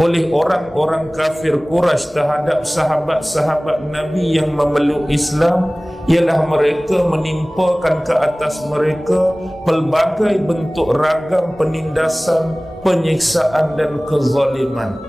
oleh orang-orang kafir Quraisy terhadap sahabat-sahabat Nabi yang memeluk Islam ialah mereka menimpakan ke atas mereka pelbagai bentuk ragam penindasan, penyiksaan dan kezaliman.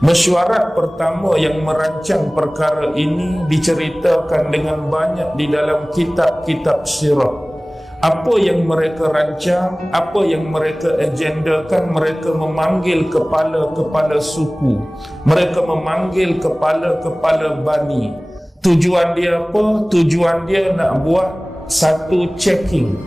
Mesyuarat pertama yang merancang perkara ini diceritakan dengan banyak di dalam kitab-kitab sirah apa yang mereka rancang, apa yang mereka agendakan, mereka memanggil kepala-kepala suku, mereka memanggil kepala-kepala bani. Tujuan dia apa? Tujuan dia nak buat satu checking.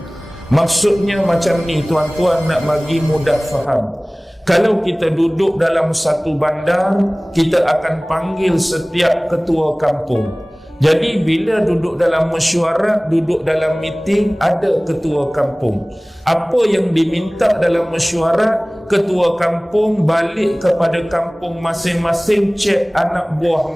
Maksudnya macam ni tuan-tuan nak bagi mudah faham. Kalau kita duduk dalam satu bandar, kita akan panggil setiap ketua kampung. Jadi bila duduk dalam mesyuarat, duduk dalam meeting, ada ketua kampung. Apa yang diminta dalam mesyuarat, ketua kampung balik kepada kampung masing-masing, cek anak buah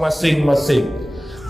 masing-masing.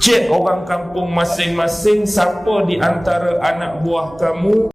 Cek orang kampung masing-masing, siapa di antara anak buah kamu